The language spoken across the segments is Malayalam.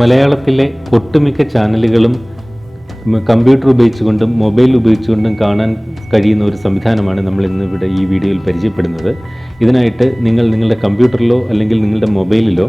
മലയാളത്തിലെ ഒട്ടുമിക്ക ചാനലുകളും കമ്പ്യൂട്ടർ ഉപയോഗിച്ചുകൊണ്ടും മൊബൈൽ ഉപയോഗിച്ചുകൊണ്ടും കാണാൻ കഴിയുന്ന ഒരു സംവിധാനമാണ് നമ്മൾ ഇന്ന് ഇവിടെ ഈ വീഡിയോയിൽ പരിചയപ്പെടുന്നത്. ഇതിനായിട്ട് നിങ്ങൾ നിങ്ങളുടെ കമ്പ്യൂട്ടറിലോ അല്ലെങ്കിൽ നിങ്ങളുടെ മൊബൈലിലോ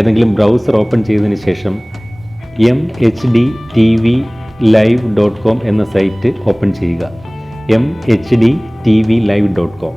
ഏതെങ്കിലും ബ്രൗസർ ഓപ്പൺ ചെയ്തതിന് ശേഷം M H D T V live dot com എന്ന സൈറ്റ് ഓപ്പൺ ചെയ്യുക. M H D T V live dot com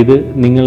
ഇത് നിങ്ങൾ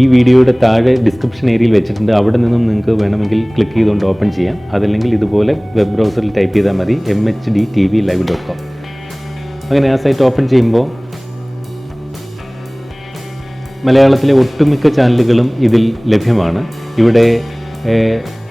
ഈ വീഡിയോയുടെ താഴെ ഡിസ്ക്രിപ്ഷൻ ഏരിയയിൽ വെച്ചിട്ടുണ്ട്. അവിടെ നിന്നും നിങ്ങൾക്ക് വേണമെങ്കിൽ ക്ലിക്ക് ചെയ്തുകൊണ്ട് ഓപ്പൺ ചെയ്യാം. അതല്ലെങ്കിൽ ഇതുപോലെ വെബ് ബ്രൗസറിൽ ടൈപ്പ് ചെയ്താൽ മതി. M H D T V live dot com അങ്ങനെ ആ സൈറ്റ് ഓപ്പൺ ചെയ്യുമ്പോൾ മലയാളത്തിലെ ഒട്ടുമിക്ക ചാനലുകളും ഇതിൽ ലഭ്യമാണ്. ഇവിടെ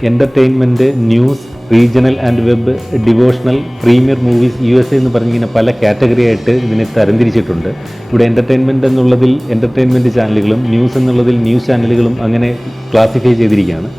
entertainment news regional and web devotional premiere movies U S എന്ന് പറഞ്ഞിങ്ങനെ പല കാറ്റഗറി ആയിട്ട് ഇതിനെ തരംതിരിച്ചിട്ടുണ്ട്. ഇവിടെ എന്റർടൈൻമെന്റ് എന്നുള്ളതിൽ എന്റർടൈൻമെന്റ് ചാനലുകളും ന്യൂസ് എന്നുള്ളതിൽ ന്യൂസ് ചാനലുകളും അങ്ങനെ ക്ലാസിഫൈ ചെയ്തിരിക്കുകയാണ്.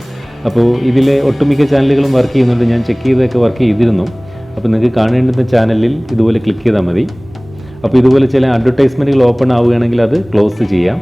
അപ്പോൾ ഇതിലെ ഒട്ടുമിക്ക ചാനലുകളും വർക്ക് ചെയ്യുന്നുണ്ട്. ഞാൻ ചെക്ക് ചെയ്തൊക്കെ വർക്ക് ചെയ്തിരുന്നു. അപ്പോൾ നിങ്ങൾക്ക് കാണേണ്ടുന്ന ചാനലിൽ ഇതുപോലെ ക്ലിക്ക് ചെയ്താൽ മതി. അപ്പോൾ ഇതുപോലെ ചില അഡ്വർടൈസ്മെന്റുകൾ ഓപ്പൺ ആവുകയാണെങ്കിൽ അത് ക്ലോസ് ചെയ്യാം.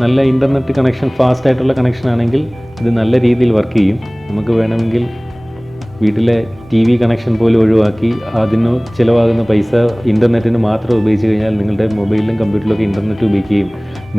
നല്ല ഇന്റർനെറ്റ് കണക്ഷൻ ഫാസ്റ്റ് ആയിട്ടുള്ള കണക്ഷൻ ആണെങ്കിൽ ഇത് നല്ല രീതിയിൽ വർക്ക് ചെയ്യും. നമുക്ക് വേണമെങ്കിൽ വീട്ടിലെ ടി വി കണക്ഷൻ പോലും ഒഴിവാക്കി അതിന് ചിലവാകുന്ന പൈസ ഇന്റർനെറ്റിന് മാത്രം ഉപയോഗിച്ച് കഴിഞ്ഞാൽ നിങ്ങളുടെ മൊബൈലിലും കമ്പ്യൂട്ടറിലൊക്കെ ഇന്റർനെറ്റ് ഉപയോഗിക്കുകയും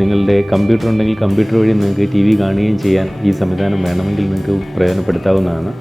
നിങ്ങളുടെ കമ്പ്യൂട്ടർ ഉണ്ടെങ്കിൽ കമ്പ്യൂട്ടർ വഴി നിങ്ങൾക്ക് ടി വി കാണുകയും ചെയ്യാൻ ഈ സംവിധാനം വേണമെങ്കിൽ നിങ്ങൾക്ക് പ്രയോജനപ്പെടുത്താവുന്നതാണ്.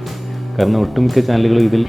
കാരണം ഒട്ടുമിക്ക ചാനലുകളും ഇതിൽ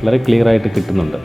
വളരെ ക്ലിയർ ആയിട്ട് കിട്ടുന്നുണ്ട്.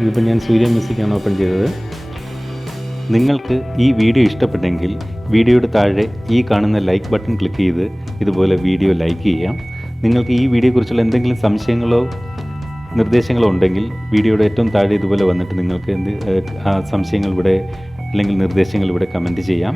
ഇതിപ്പോൾ ഞാൻ സൂര്യ മ്യൂസിക്കാണ് ഓപ്പൺ ചെയ്തത്. നിങ്ങൾക്ക് ഈ വീഡിയോ ഇഷ്ടപ്പെട്ടെങ്കിൽ വീഡിയോയുടെ താഴെ ഈ കാണുന്ന ലൈക്ക് ബട്ടൺ ക്ലിക്ക് ചെയ്ത് ഇതുപോലെ വീഡിയോ ലൈക്ക് ചെയ്യാം. നിങ്ങൾക്ക് ഈ വീഡിയോയെക്കുറിച്ചുള്ള എന്തെങ്കിലും സംശയങ്ങളോ നിർദ്ദേശങ്ങളോ ഉണ്ടെങ്കിൽ വീഡിയോയുടെ ഏറ്റവും താഴെ ഇതുപോലെ വന്നിട്ട് നിങ്ങൾക്ക് എന്ത് സംശയങ്ങൾ ഇവിടെ അല്ലെങ്കിൽ നിർദ്ദേശങ്ങൾ ഇവിടെ കമന്റ് ചെയ്യാം.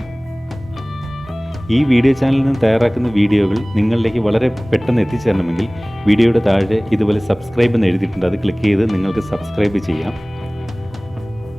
ഈ വീഡിയോ ചാനലിൽ നിന്ന് തയ്യാറാക്കുന്ന വീഡിയോകൾ നിങ്ങളിലേക്ക് വളരെ പെട്ടെന്ന് എത്തിച്ചേരണമെങ്കിൽ വീഡിയോയുടെ താഴെ ഇതുപോലെ സബ്സ്ക്രൈബ് എന്ന് എഴുതിയിട്ടുണ്ട്. അത് ക്ലിക്ക് ചെയ്ത് നിങ്ങൾക്ക് സബ്സ്ക്രൈബ് ചെയ്യാം.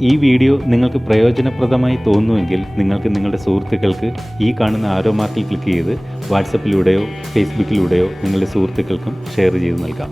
ഈ വീഡിയോ നിങ്ങൾക്ക് പ്രയോജനപ്രദമായി തോന്നുമെങ്കിൽ നിങ്ങൾക്ക് നിങ്ങളുടെ സുഹൃത്തുക്കൾക്ക് ഈ കാണുന്ന ആരോ മാർക്കിൽ ക്ലിക്ക് ചെയ്ത് വാട്സപ്പിലൂടെയോ ഫേസ്ബുക്കിലൂടെയോ നിങ്ങളുടെ സുഹൃത്തുക്കൾക്കും ഷെയർ ചെയ്ത് നൽകാം.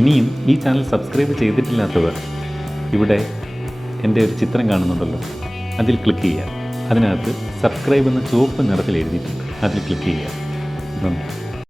ഇനിയും ഈ ചാനൽ സബ്സ്ക്രൈബ് ചെയ്തിട്ടില്ലാത്തവർ ഇവിടെ എന്റെ ഒരു ചിത്രം കാണുന്നുണ്ടല്ലോ. അതിൽ ക്ലിക്ക് ചെയ്യുക അതിനകത്ത് സബ്സ്ക്രൈബ് എന്ന ചുവപ്പ് നിറത്തിൽ എഴുതിയിട്ടുണ്ട്. അതിൽ ക്ലിക്ക് ചെയ്യുക. നന്ദി.